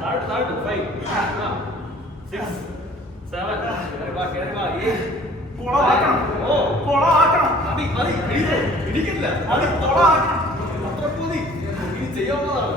താഴോട്ട് താഴോട്ട് കുളമാക്കണം. ഓ, കൊളമാക്കണം. മതി, മതി? ഇടിക്കില്ല. കൊളമാക്കണം. അത്ര മതി. ഇനി ചെയ്യാവുന്നതാണ്.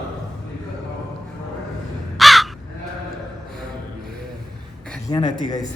കല്യാണം എത്തി ഗൈസ്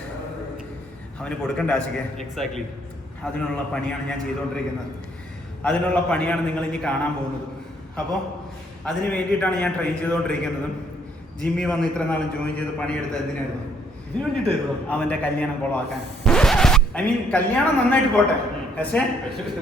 അവന് കൊടുക്കണ്ട ആശിക്ക് എക്സാക്ട്ലി അതിനുള്ള പണിയാണ് ഞാൻ ചെയ്തുകൊണ്ടിരിക്കുന്നത് അതിനുള്ള പണിയാണ് നിങ്ങൾ ഇനി കാണാൻ പോകുന്നത്. അപ്പോൾ അതിന് വേണ്ടിയിട്ടാണ് ഞാൻ ട്രെയിൻ ചെയ്തുകൊണ്ടിരിക്കുന്നത്. ജിമ്മി വന്ന് ഇത്ര നാളും ജോയിൻ ചെയ്ത് പണിയെടുത്ത എന്തിനായിരുന്നു? ഇതിന് വേണ്ടിയിട്ടായിരുന്നോ? അവന്റെ കല്യാണം കുളമാക്കാൻ ഐ മീൻ കല്യാണം നന്നായിട്ട് പോട്ടെ. പക്ഷേ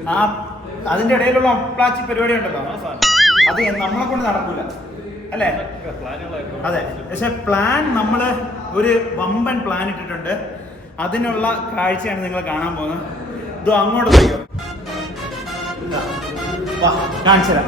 ആ അതിന്റെ ഇടയിലുള്ള അപ്ലാച്ചി പരിപാടി ഉണ്ടല്ലോ. അത് നമ്മളെ കൊണ്ട് നടക്കൂല. അല്ലേ? അതെ. പക്ഷെ പ്ലാൻ നമ്മൾ ഒരു വമ്പൻ പ്ലാൻ ഇട്ടിട്ടുണ്ട്. അതിനുള്ള കാഴ്ചയാണ് നിങ്ങൾ കാണാൻ പോകുന്നത്. ഇത് അങ്ങോട്ട് പോയോ. വാ കാണിച്ചു തരാം.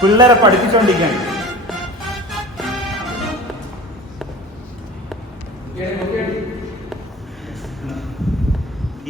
പിള്ളേരെ പഠിപ്പിച്ചുകൊണ്ടിരിക്കുകയാണ്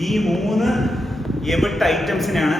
ഈ മൂന്ന് എമിട്ട് ഐറ്റംസിനാണ്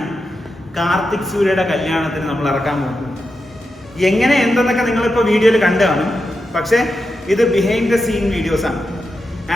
കാർത്തിക് സൂര്യയുടെ കല്യാണത്തിന് നമ്മൾ ഇറക്കാൻ പോകുന്നത്. എങ്ങനെ എന്തെന്നൊക്കെ നിങ്ങളിപ്പോൾ വീഡിയോയിൽ കണ്ടു കാണും. പക്ഷേ ഇത് ബിഹൈൻഡ് ദ സീൻ വീഡിയോസ് ആണ്.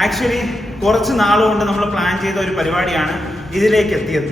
ആക്ച്വലി കുറച്ച് നാളുകൊണ്ട് നമ്മൾ പ്ലാൻ ചെയ്ത ഒരു പരിപാടിയാണ് ഇതിലേക്ക് എത്തിയത്.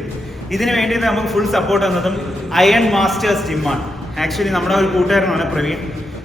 ഇതിന് വേണ്ടിയിട്ട് നമുക്ക് ഫുൾ സപ്പോർട്ട് തന്നതും അയൺ മാസ്റ്റേഴ്സ് ജിമ്മാണ് ആക്ച്വലി നമ്മുടെ ഒരു കൂട്ടുകാരനാണ് പ്രവീൺ.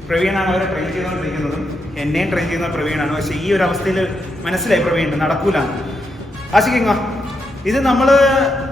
പ്രവീണാണ് അവരെ ട്രെയിൻ ചെയ്തുകൊണ്ടിരിക്കുന്നതും. എന്നെയും ട്രെയിൻ ചെയ്യുന്ന പ്രവീണാണ്. പക്ഷേ ഈ ഒരു അവസ്ഥയിൽ മനസ്സിലായി പ്രവീൺ നടക്കൂല. ആശിക്കിങ്ങ ഇത് നമ്മൾ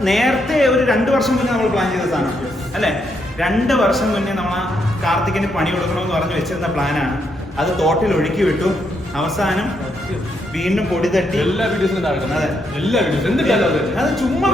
നേരത്തെ ഒരു രണ്ട് വർഷം മുന്നേ നമ്മൾ പ്ലാൻ ചെയ്ത സാധനം. അല്ലേ? രണ്ട് വർഷം മുന്നേ നമ്മൾ ആ കാർത്തിക്കിന് പണി കൊടുക്കണമെന്ന് പറഞ്ഞ് വെച്ചിരുന്ന പ്ലാനാണ് അത് തോട്ടിൽ ഒഴുക്കി വിട്ടു. അവസാനം വീണ്ടും പൊടി തട്ടി. എല്ലാ വീഡിയോസിലും നടക്കുന്നത്. അതെ. എല്ലാ വീഡിയോസും അത്? ചുമ്മാ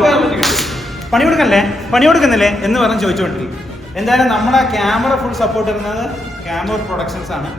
പോയാൽ പണിയെടുക്കുന്നില്ലേ? പണി കൊടുക്കല്ലേ പണി കൊടുക്കുന്നില്ലേ എന്ന് പറഞ്ഞ് ചോദിച്ചുകൊണ്ടിരിക്കും. എന്തായാലും നമ്മുടെ ക്യാമറ ഫുൾ സപ്പോർട്ട് ചെയ്യുന്നത് ക്യാമറ പ്രൊഡക്ഷൻസ് ആണ്.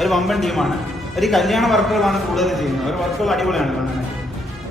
ഒരു വമ്പൻ ടീമാണ് ഒരു കല്യാണ വർക്കുകളാണ് കൂടുതൽ ചെയ്യുന്നത്. അവർ വർക്കുകൾ അടിപൊളിയാണ് കാണുന്നത്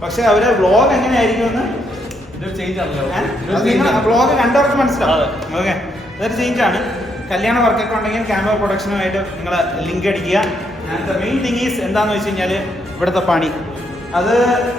പക്ഷെ അവർ വ്ളോഗ് എങ്ങനെയായിരിക്കുമെന്ന് വ്ളോഗ് കണ്ടവർക്ക് മനസ്സിലാവും. ഓക്കെ. അതൊരു ചേഞ്ച് ആണ്. കല്യാണ വർക്കൊക്കെ ഉണ്ടെങ്കിൽ ക്യാമറ പ്രൊഡക്ഷനുമായിട്ട് നിങ്ങൾ ലിങ്ക് അടിക്കുക. And the main thing is എന്താണെന്ന് വെച്ച് കഴിഞ്ഞാൽ ഇവിടുത്തെ പണി. അത്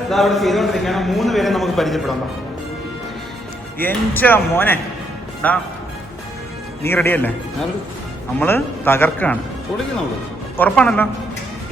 ഇതാ അവിടെ ചെയ്തുകൊണ്ടിരിക്കുകയാണ്. മൂന്ന് പേരെ നമുക്ക് പരിചയപ്പെടാം. എന്റെ മോനെ. ഡാ നീ റെഡിയല്ലേ നമ്മൾ തകർക്കാണ്. ഉറപ്പാണല്ലോ.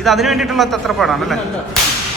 ഇത് അതിന് വേണ്ടിയിട്ടുള്ള തത്രപ്പാടാണല്ലേ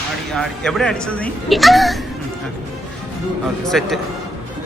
ആടി ആടി. എവിടെ അടിച്ചത് നീ? ഓക്കെ. സെറ്റ്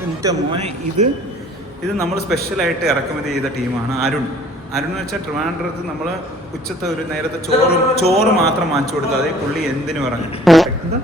എന്റെ മോനെ ഇത് ഇത് നമ്മൾ സ്പെഷ്യലായിട്ട് ഇറക്കുമതി ചെയ്ത ടീമാണ് അരുൺ. അരുൺ എന്ന് വെച്ചാൽ ട്രിവാൻഡ്രത്ത് നമ്മൾ ഉച്ചത്തെ ഒരു നേരത്തെ ചോറ് ചോറ് മാത്രം വാങ്ങിച്ചു കൊടുത്താൽ മതി. പുള്ളി എന്തിനു പറഞ്ഞു എന്താ?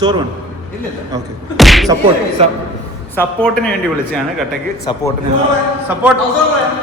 ചോറ് വേണം? ഓക്കെ. സപ്പോർട്ട് സപ്പോർട്ടിന് വേണ്ടി വിളിച്ചതാണ് കട്ടയ്ക്ക് സപ്പോർട്ടിന് സപ്പോർട്ട്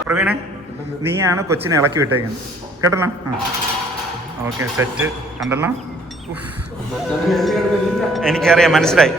പ്രവീണെ നീയാണ് കൊച്ചിനെ ഇളക്കി വിട്ടേക്കുന്നത്. കേട്ടല്ലോ? ആ. ഓക്കെ സെറ്റ് കണ്ടല്ലോ. എനിക്കറിയാം മനസ്സിലായി.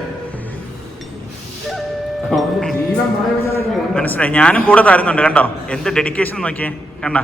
മനസ്സിലായി. ഞാനും കൂടെ താരുന്നുണ്ട് കണ്ടോ? എന്ത് ഡെഡിക്കേഷൻ നോക്കിയേ? കണ്ട.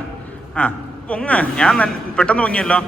ആ പൊങ്ങ്. ഞാൻ പെട്ടെന്ന് പൊങ്ങിയല്ലോ.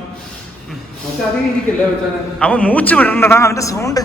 അവൻ മൂച്ച് വിടണ്ടടാ അവന്റെ സൗണ്ട്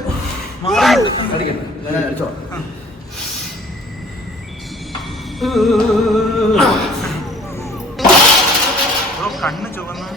കണ്ണ് ചുവന്ന്.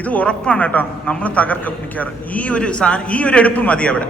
ഇത് ഉറപ്പാണ് കേട്ടോ. നമ്മൾ തകർക്കും മിക്കാറ് ഈ ഒരു ഈ ഒരു എടുപ്പ് മതി അവിടെ.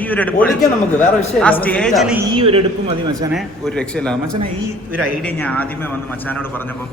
ഈ ഒരു എടുപ്പ് ആ സ്റ്റേജിൽ ഈ ഒരു എടുപ്പ് മതി മച്ചാനെ. ഒരു രക്ഷയില്ല. മച്ചാനെ ഈ ഒരു ഐഡിയ ഞാൻ ആദ്യമേ വന്ന് മച്ചാനോട് പറഞ്ഞപ്പം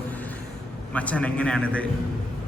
മച്ചാൻ എങ്ങനെയാണിത് ഇത്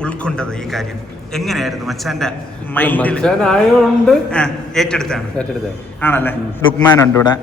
ഉൾക്കൊണ്ടത് ഈ കാര്യം? എങ്ങനെയായിരുന്നു മച്ചാന്റെ മൈൻഡിൽ ഏറ്റെടുത്താണ്. ഏറ്റെടുത്തേ ആണല്ലേ? ലുക്മാൻ ഉണ്ട് ഇവിടെ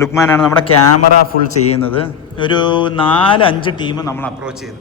ലുക്മാനാണ് നമ്മുടെ ക്യാമറ ഫുൾ ചെയ്യുന്നത്. ഒരു നാലഞ്ച് അഞ്ച് ടീം നമ്മൾ അപ്രോച്ച് ചെയ്തു.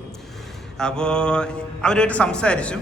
അപ്പോൾ അവരുമായിട്ട് സംസാരിച്ചു.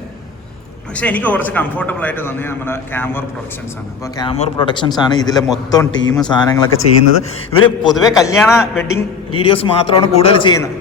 പക്ഷേ എനിക്ക് കുറച്ച് കംഫർട്ടബിൾ ആയിട്ട് തന്നെ നമ്മുടെ ക്യാമറ പ്രൊഡക്ഷൻസ് ആണ്. അപ്പോൾ ക്യാമറ പ്രൊഡക്ഷൻസ് ആണ് ഇതിലെ മൊത്തം ടീം സാധനങ്ങളൊക്കെ ചെയ്യുന്നത്. ഇവർ പൊതുവേ കല്യാണ വെഡിങ് വീഡിയോസ് മാത്രമാണ് കൂടുതൽ ചെയ്യുന്നത്.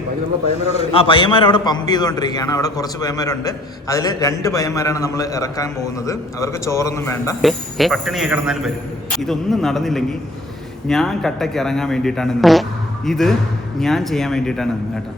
ആ പയ്യന്മാർ അവിടെ പമ്പ് ചെയ്തുകൊണ്ടിരിക്കുകയാണ്. അവിടെ കുറച്ച് പയ്യന്മാരുണ്ട്. അതിൽ രണ്ട് പയ്യന്മാരാണ് നമ്മൾ ഇറക്കാൻ പോകുന്നത്. അവർക്ക് ചോറൊന്നും വേണ്ട. പട്ടിണി കിടന്നാലും വരും. ഇതൊന്നും നടന്നില്ലെങ്കിൽ ഞാൻ കട്ടയ്ക്ക് ഇറങ്ങാൻ വേണ്ടിയിട്ടാണ് നിന്നത്. ഇത് ഞാൻ ചെയ്യാൻ വേണ്ടിയിട്ടാണ് നിന്നത് കേട്ടോ.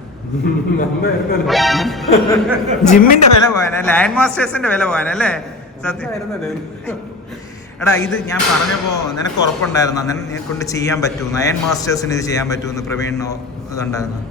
ജിമ്മിന്റെ വില പോയാനെ ലയൺ മാസ്റ്റേഴ്സിന്റെ വില പോയാനല്ലേ സത്യം. എടാ ഇത് ഞാൻ പറഞ്ഞപ്പോ നിനക്ക് ഉറപ്പുണ്ടായിരുന്ന? നിന്നെ കൊണ്ട് ചെയ്യാൻ പറ്റുമെന്ന് അയൺ മാസ്റ്റേഴ്സിന് ഇത് ചെയ്യാൻ പറ്റുമെന്ന് പ്രവീണിനോ ഇതുണ്ടായിരുന്നു?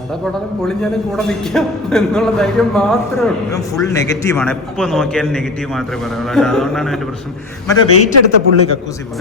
അടപടലം പൊളിഞ്ഞാലും കൂടെ നിൽക്കാം എന്നുള്ള ധൈര്യം മാത്രമേ ഫുൾ നെഗറ്റീവാണ് എപ്പോൾ നോക്കിയാലും നെഗറ്റീവ് മാത്രമേ പറയുള്ളൂ. അതുകൊണ്ടാണ് എന്റെ പ്രശ്നം. മറ്റേ വെയിറ്റ് എടുത്ത പുള്ളി കക്കൂസി പോയി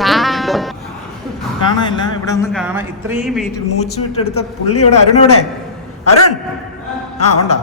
കാണാനില്ല. ഇവിടെ ഒന്നും കാണാൻ ഇത്രയും വെയിറ്റ് മൂച്ച് വിട്ടെടുത്ത പുള്ളി ഇവിടെ അരുൺ ഇവിടെ അരുൺ! ആ ഉണ്ടാ?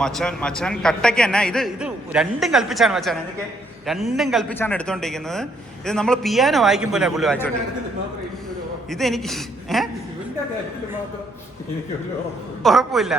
മച്ചാൻ മച്ചാൻ കട്ടയ്ക്ക് തന്നെ. ഇത് ഇത് രണ്ടും കൽപ്പിച്ചാണ് മച്ചാൻ. എനിക്ക് രണ്ടും കൽപ്പിച്ചാണ് എടുത്തോണ്ടിരിക്കുന്നത്. ഇത് നമ്മൾ പിയാനോ വായിക്കും പോലെ പുള്ളി വായിച്ചോണ്ടിരിക്കുന്നത്. ഇത് എനിക്ക് ഉറപ്പില്ല.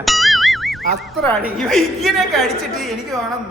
അത്ര അടി. ഇവ ഇങ്ങനെയൊക്കെ അടിച്ചിട്ട് എനിക്ക് വേണം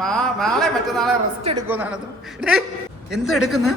നാളെ മറ്റന്നാളെ റെസ്റ്റ് എടുക്കുമെന്നാണ്. എന്താ എടുക്കുന്നത്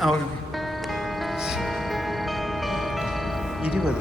ആ, ഓക്കേ. ഇരുപത്.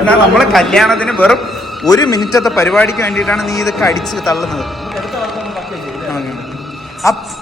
എന്നാൽ നമ്മളെ കല്യാണത്തിന് വെറും ഒരു മിനിറ്റത്തെ പരിപാടിക്ക് വേണ്ടിയിട്ടാണ് നീ ഇതൊക്കെ അടിച്ച് തള്ളുന്നത്. അപ്പ്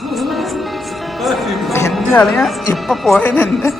എന്റെ അളിയ ഇപ്പൊ പോയതെന്നെ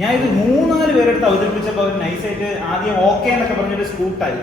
ഞാൻ ഇത് മൂന്നാൽ പേരെടുത്ത് അവതരിപ്പിച്ചപ്പോൾ അവർ നൈസായിട്ട് ആദ്യം ഓക്കെ എന്നൊക്കെ പറഞ്ഞൊരു സ്കൂട്ടായി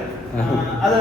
അത്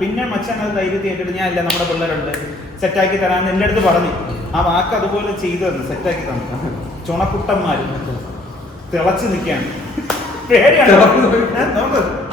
പിന്നെ മച്ചാൻ അത് ധൈര്യത്തിൽ ഏറ്റെടുത്ത് ഞാൻ ഇല്ല നമ്മുടെ പിള്ളേരുണ്ട്. സെറ്റാക്കി തരാൻ എന്റെ അടുത്ത് പറഞ്ഞു. ആ വാക്ക് അതുപോലെ ചെയ്തു തന്നു സെറ്റാക്കി തന്നു. ചുണക്കുട്ടന്മാർ തിളച്ച് നിൽക്കുകയാണ്. പേടിയാണ്?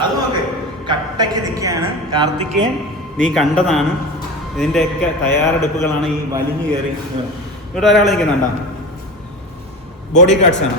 അത് നോക്ക്. കട്ടയ്ക്ക് നിൽക്കുകയാണ്. കാർത്തികേയൻ നീ കണ്ടതാണ്. ഇതിന്റെയൊക്കെ തയ്യാറെടുപ്പുകളാണ് ഈ വലിഞ്ഞു കയറി. ഇവിടെ ഒരാൾ നിൽക്കുന്നുണ്ടോ? ബോഡി ഗാർഡ്സ് ആണ്?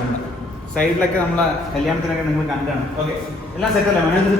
സൈഡിലൊക്കെ നമ്മളെ കല്യാണത്തിനൊക്കെ നിങ്ങൾ കണ്ടാണ് ഓക്കെ എല്ലാം സെറ്റല്ലേ മനസ്സിൽ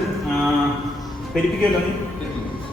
പെരിപ്പിക്കുമല്ലോ നീ?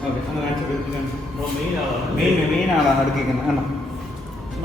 ഓക്കെ ഒന്ന് കാണിച്ചു പെരിപ്പിക്കാൻ മെയിൻ മെയിൻ ആളാണ്. അടുക്കിക്കുന്നത് കണ്ടോ?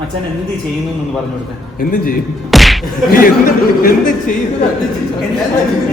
മച്ചാൻ എന്ത് ചെയ്യുന്നു എന്ന് പറഞ്ഞു കൊടുത്തേ. എന്തും ചെയ്യും. എന്ത് എന്ത് ചെയ്യും? എന്ത്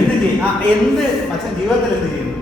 എന്ത് ചെയ്യും? ആ എന്ത്? മച്ചാൻ ജീവിതത്തിൽ എന്ത് ചെയ്യുന്നു?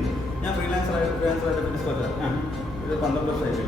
ഞാൻ ഫ്രീലാൻസർ ആയിട്ട് ഫ്രീലാൻസർ പന്ത്രണ്ട് വർഷമായിട്ടില്ല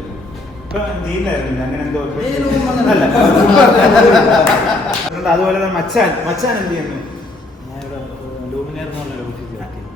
അതുപോലെ മച്ചാൻ. മച്ചാൻ എന്ത് ചെയ്യുന്നു?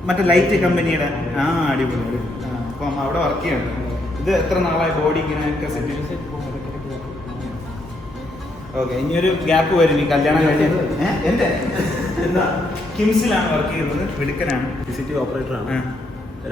മറ്റേ ലൈറ്റ് കമ്പനിയുടെ ആ അടിപൊളി. അപ്പം അവിടെ വർക്ക് ചെയ്യണം ഇത് എത്ര നാളായി ബോഡി ഇങ്ങനെയൊക്കെ സെറ്റ് ഓക്കെ ഇനിയൊരു ഗ്യാപ്പ് വരും. ഈ കല്യാണം കഴിഞ്ഞ്? എന്റെ? എന്താ? കിംസിലാണ് വർക്ക് ചെയ്യുന്നത്. മിടുക്കനാണ്. സിറ്റി ടി ഓപ്പറേറ്ററാണ്.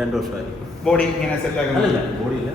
രണ്ട് വർഷമായി. ബോഡി ഇങ്ങനെ സെറ്റ് അല്ലല്ല ബോഡി ഇല്ല.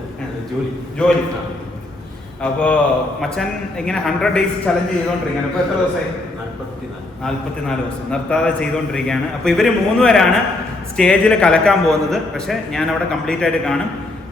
ജോലി ജോലി. ജോലി. അപ്പോ മച്ചൻ ഇങ്ങനെ ഹൺഡ്രഡ് ഡേയ്സ് ചലഞ്ച് ചെയ്തോണ്ടിരിക്കാണ് ഇപ്പൊ എത്ര ദിവസമായി? നാൽപ്പത്തിനാല് നാല്പത്തിനാല് ദിവസം. നിർത്താതെ ചെയ്തുകൊണ്ടിരിക്കുകയാണ് അപ്പോൾ ഇവർ മൂന്നുപേരാണ് സ്റ്റേജിൽ കലക്കാൻ പോകുന്നത്. പക്ഷെ ഞാൻ അവിടെ കംപ്ലീറ്റ് ആയിട്ട് കാണും.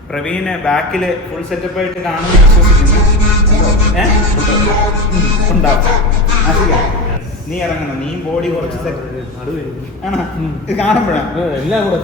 പ്രവീണ് ബാക്കിൽ ഫുൾ സെറ്റപ്പ് ആയിട്ട് കാണും വിശ്വസിക്കുന്നു. ഉണ്ടാവും നീ ഇറങ്ങണം. നീ ബോഡി കുറച്ച് സെറ്റ് ആണോ? ഇത് കാണുമ്പോഴാണ് എല്ലാം കൂടെ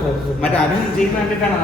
മറ്റേ അതും ചെയ്യുന്ന കണ്ടിട്ടാണ്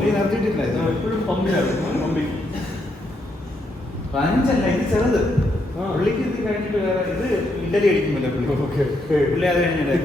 നീ നിർത്തിയിട്ടില്ല ഇത്? പഞ്ചല്ല ഇത് ചെറുത്. പുള്ളിക്ക് ഇത് കഴിഞ്ഞിട്ട് വേറെ ഇത് ഇഡലി അടിക്കുമല്ലോ പുള്ളി. അത് കഴിഞ്ഞിട്ട്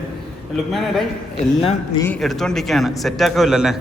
എല്ലാം നീ എടുത്തോണ്ടിരിക്കുകയാണ് സെറ്റ് ആക്കാവില്ലല്ലേ?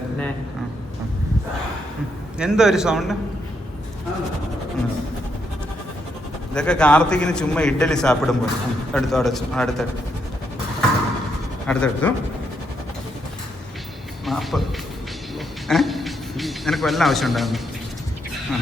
എന്താ ഒരു സൗണ്ട് ഇതൊക്കെ കാർത്തികിന് ചുമ്മാ ഇഡലി സാപ്പിടുമ്പോൾ. എടുത്തു അടച്ചു അടുത്ത അടുത്തെടുത്തു മാപ്പ്. ഏ? നിനക്ക് വല്ല ആവശ്യം ഉണ്ടായിരുന്നു? ആ.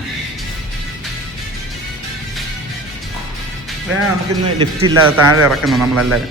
വേണം നമുക്കിന്ന് ലിഫ്റ്റ് ഇല്ലാതെ താഴെ ഇറക്കണം നമ്മളെല്ലാവരും.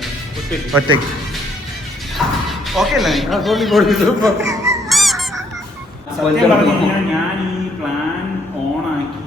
ഒറ്റയ്ക്ക്. ഓക്കെ അല്ലേ? സത്യം പറഞ്ഞു കഴിഞ്ഞാൽ ഞാൻ ഈ പ്ലാൻ ഓണാക്കി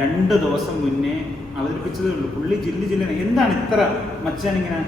രണ്ട് ദിവസം മുന്നേ അവതരിപ്പിച്ചതേ ഉള്ളൂ. പുള്ളി ജില്ല ജില്ല എന്താണ് ഇത്ര മച്ചാൻ ഇങ്ങനെ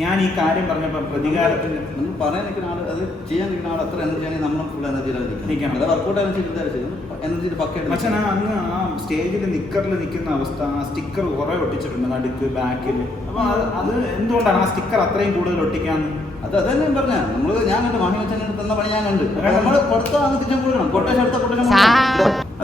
ഞാൻ ഈ കാര്യം പറഞ്ഞപ്പോൾ പ്രതികാരത്തിന് നമ്മൾ പറയാൻ നിൽക്കുന്ന ആൾ അത് ചെയ്യാൻ നിൽക്കുന്ന ആൾ അത്ര എനർജി ആണെങ്കിൽ നമ്മൾ ഫുൾ എനർജിയിലാണ് അത് വർക്കൗട്ട് അനുസരിച്ച് എനർജിയിൽ പക്കയായിട്ട് പക്കേ ആ അന്ന് ആ സ്റ്റേജിൽ നിക്കറിൽ നിൽക്കുന്ന അവസ്ഥ ആ സ്റ്റിക്കർ കുറെ ഒട്ടിച്ചിട്ടുണ്ട് നടുക്ക് ബാക്കിൽ അപ്പൊ അത് അത് എന്തുകൊണ്ടാണ് ആ സ്റ്റിക്കർ അത്രയും കൂടുതൽ ഒട്ടിക്കാൻ അത് അതന്നെ പറഞ്ഞ. നമ്മൾ ഞാൻ കണ്ടു മാമി വെച്ചാൽ തന്ന പണി ഞാൻ കണ്ട്. നമ്മൾ കൊടുത്ത അങ്ങ് തിരിച്ചു കൊടുക്കണം. കൊട്ടേഷൻ എടുത്ത കൊട്ടേഷൻ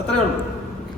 അത്രേ ഉള്ളൂ.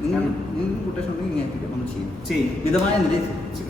നിങ്ങൾ നിങ്ങൾക്ക് കൊട്ടേഷൻ ഉണ്ടെങ്കിൽ ഇങ്ങനെ നമ്മൾ ചെയ്യും. ചെയ്യും. മിതമായ നിലയിൽ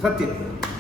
സത്യം.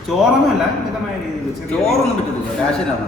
ചോറൊന്നുമല്ല മിതമായ രീതിയിൽ ചോറൊന്നും പറ്റത്തില്ല. രാശനാണ്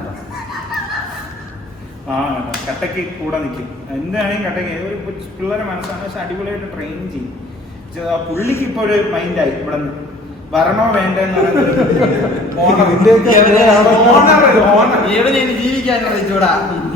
ആ കേട്ടോ. കട്ടയ്ക്ക് കൂടെ നിൽക്കും എന്താണെങ്കിലും കട്ടയ്ക്ക് ഒരു പിള്ളേരെ മനസ്സാണ് പക്ഷെ അടിപൊളിയായിട്ട് ട്രെയിൻ ചെയ്യും. പുള്ളിക്ക് ഇപ്പോൾ ഒരു മൈൻഡായി. ഇവിടെ നിന്ന് വരണോ വേണ്ടെന്ന്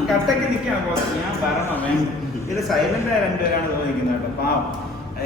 കട്ടയ്ക്ക് നിൽക്കാൻ ഞാൻ വരണോ വേണ്ട? ഇത് സൈലന്റ് ആയ രണ്ടുപേരാണ് തോന്നിക്കുന്നത് കേട്ടോ. പാവം.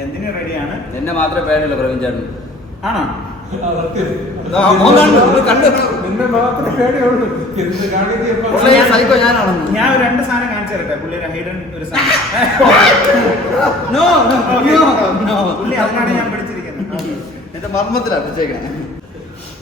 എന്തിനു റെഡിയാണ്? എന്നെ മാത്രമേ പേടില്ല പ്രവീൺ ചേട്ടൻ. ആണോ? നിന്നെ മാത്രമേ പേടിയുള്ളൂ. എന്ത് കാണിക്കുക സൈക്കോ ഞാനാണെന്ന്. ഞാൻ രണ്ട് സാധനം കാണിച്ചു തരട്ടെ. പുള്ളിയുടെ ഹൈഡൻ ഒരു സാധനം. നോ നോ നോ പുള്ളി അതിനാണ് ഞാൻ പിടിച്ചിരിക്കുന്നത് എന്റെ പിടിച്ചേക്കാൻ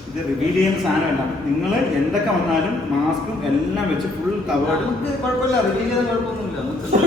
ഇത് റിവീൽ ചെയ്യുന്ന സാധനമല്ല നിങ്ങൾ എന്തൊക്കെ വന്നാലും മാസ്കും എല്ലാം വെച്ച് ഫുൾ കവേർഡ് നമുക്ക് കുഴപ്പമില്ല. റിവീൽ ചെയ്താൽ കുഴപ്പമൊന്നുമില്ല.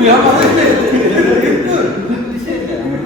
ഞാൻ പറഞ്ഞില്ലേ?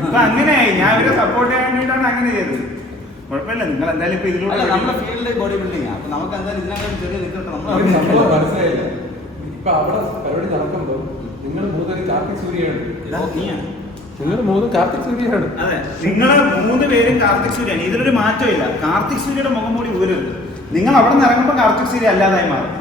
അപ്പൊ അങ്ങനെയായി. ഞാൻ ഇവരെ സപ്പോർട്ട് ചെയ്യാൻ വേണ്ടിയിട്ടാണ് അങ്ങനെ ചെയ്തത്. കുഴപ്പമില്ല. നിങ്ങൾ എന്തായാലും ഇപ്പൊ ഇതിലൂടെ നമ്മുടെ ഫീൽഡ് ബോഡി ബിൽഡിംഗ് അപ്പൊ നമുക്ക് എന്തായാലും ഇതിനകം ചെറിയ നിൽക്കട്ടെ നമ്മൾ മനസ്സിലായില്ല. ഇപ്പൊ അവിടെ പരിപാടി നടക്കുമ്പോൾ നിങ്ങൾ മൂന്നേര് ചാർത്തി സൂര്യയാണ് നീയാ? നിങ്ങൾ മൂന്ന് കാർത്തിക് സൂര്യയാണ് അതെ നിങ്ങൾ മൂന്ന് പേരും കാർത്തിക് സൂര്യയാണ് ഇതിലൊരു മാറ്റമില്ല. കാർത്തിക് സൂര്യയുടെ മുഖം കൂടി ഊരരുത്. നിങ്ങൾ അവിടെ നിന്ന് ഇറങ്ങുമ്പോൾ കാർത്തിക് സൂര്യ അല്ലാതായി മാറും.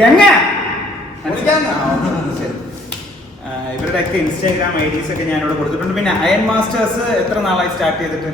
ഗംഗ! ഇവരുടെയൊക്കെ ഇൻസ്റ്റാഗ്രാം ഐ ഡീസ് ഒക്കെ ഞാനിവിടെ കൊടുത്തിട്ടുണ്ട്. പിന്നെ അയൺ മാസ്റ്റേഴ്സ് എത്ര നാളായി സ്റ്റാർട്ട് ചെയ്തിട്ട്?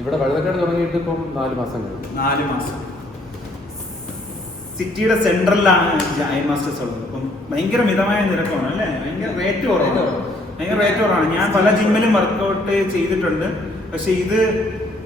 ഇവിടെ വെള്ളക്കാട് തുടങ്ങിയിട്ട് ഇപ്പം നാല് മാസം കഴിഞ്ഞു. നാല് മാസം. സിറ്റിയുടെ സെൻട്രലിലാണ് അയൺ മാസ്റ്റേഴ്സ് ഉള്ളത്. അപ്പം ഭയങ്കര മിതമായ നിരക്കാണ് അല്ലേ? ഭയങ്കര റേറ്റ് കുറവാണ്. ഭയങ്കര റേറ്റ് കുറവാണ്. ഞാൻ പല ജിമ്മിലും വർക്ക്ഔട്ട് ചെയ്തിട്ടുണ്ട്. പക്ഷെ ഇത്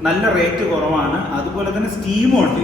നല്ല റേറ്റ് കുറവാണ്. അതുപോലെ തന്നെ സ്റ്റീമും ഉണ്ട്.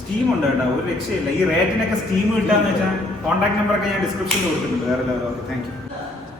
സ്റ്റീം ഉണ്ട് കേട്ടോ. ഒരു രക്ഷയില്ല. ഈ റേറ്റിനൊക്കെ സ്റ്റീം കിട്ടാന്ന് വെച്ചാൽ കോൺടാക്ട് നമ്പർ ഒക്കെ ഞാൻ ഡിസ്ക്രിപ്ഷനിൽ കൊടുത്തിട്ടുണ്ട്. വേറെ okay thank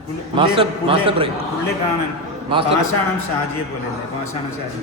you master- master brain. പുള്ളി കാണാൻ. പാഷാണം ഷാജിയെ പോലെ പാഷാണം ഷാജി.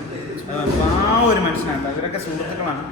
ആ ഒരു മനുഷ്യനാണ്. അവരൊക്കെ സുഹൃത്തുക്കളാണ്.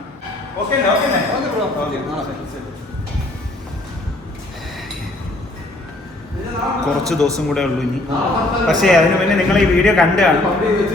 ഓക്കെ ഓക്കെ ഓക്കെ കുറച്ച് ദിവസം കൂടെ ഉള്ളൂ ഇനി. പക്ഷേ അതിന് മുന്നേ നിങ്ങൾ ഈ വീഡിയോ കണ്ടു കാണും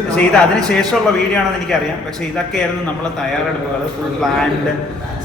പക്ഷേ ഇത് അതിന് ശേഷമുള്ള വീഡിയോ ആണെന്ന് എനിക്കറിയാം. പക്ഷേ ഇതൊക്കെയായിരുന്നു നമ്മളെ തയ്യാറെടുപ്പുകൾ. ഫുൾ പ്ലാൻഡ്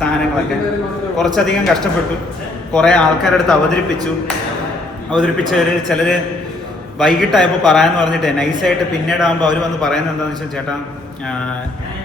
സാധനങ്ങളൊക്കെ. കുറച്ചധികം കഷ്ടപ്പെട്ടു. കുറേ ആൾക്കാരുടെ അടുത്ത് അവതരിപ്പിച്ചു. അവതരിപ്പിച്ചവർ ചിലർ വൈകിട്ടായപ്പോൾ പറയാമെന്ന് പറഞ്ഞിട്ട് നൈസായിട്ട് പിന്നീടാകുമ്പോൾ അവർ വന്ന് പറയുന്നത് എന്താണെന്ന് വെച്ചാൽ ചേട്ടാ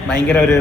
ഭയങ്കര ഒരു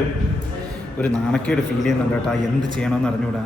ഒരു നാണക്കേട് ഫീൽ ചെയ്യുന്നുണ്ട് കേട്ടോ. എന്ത് ചെയ്യണമെന്ന് അറിഞ്ഞൂടാ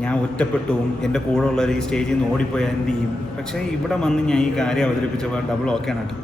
ഞാൻ ഒറ്റപ്പെട്ടു എന്റെ കൂടെ ഉള്ളവർ ഈ സ്റ്റേജിൽ നിന്ന് ഓടിപ്പോയാൽ എന്ത് ചെയ്യും? പക്ഷേ ഇവിടെ വന്ന് ഞാൻ ഈ കാര്യം അവതരിപ്പിച്ചപ്പോൾ ഡബിൾ ഓക്കെയാണ് കേട്ടോ.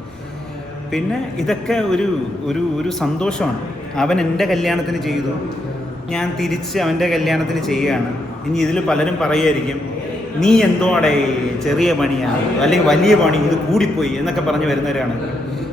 പിന്നെ ഇതൊക്കെ ഒരു ഒരു ഒരു സന്തോഷമാണ്. അവൻ എന്റെ കല്യാണത്തിന് ചെയ്തു. ഞാൻ തിരിച്ച് അവന്റെ കല്യാണത്തിന് ചെയ്യുകയാണ്. ഇനി ഇതിൽ പലരും പറയുമായിരിക്കും നീ എന്തോടെ ചെറിയ പണിയാണ് അല്ലെങ്കിൽ വലിയ പണി ഇത് കൂടിപ്പോയി എന്നൊക്കെ പറഞ്ഞു വരുന്നവരാണ്.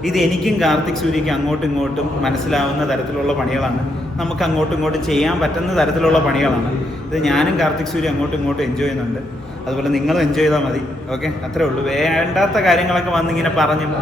ഇത് എനിക്കും കാർത്തിക് സൂര്യക്കും അങ്ങോട്ടും ഇങ്ങോട്ടും മനസ്സിലാവുന്ന തരത്തിലുള്ള പണികളാണ്. നമുക്ക് അങ്ങോട്ടും ഇങ്ങോട്ടും ചെയ്യാൻ പറ്റുന്ന തരത്തിലുള്ള പണികളാണ്. ഇത് ഞാനും കാർത്തിക് സൂര്യ അങ്ങോട്ടും ഇങ്ങോട്ടും എൻജോയ് ചെയ്യുന്നുണ്ട്. അതുപോലെ നിങ്ങളും എൻജോയ് ചെയ്താൽ മതി. ഓക്കെ അത്രേ ഉള്ളൂ. വേണ്ടാത്ത കാര്യങ്ങളൊക്കെ വന്ന് ഇങ്ങനെ പറഞ്ഞും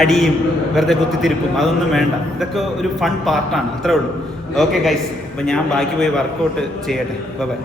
അടിയും വെറുതെ കുത്തിത്തിരിപ്പും അതൊന്നും വേണ്ട. ഇതൊക്കെ ഒരു ഫൺ പാർട്ടാണ് അത്രേ ഉള്ളൂ. ഓക്കെ ഗൈസ് അപ്പം ഞാൻ ബാക്കി പോയി വർക്കൗട്ട് ചെയ്യട്ടെ. ബൈ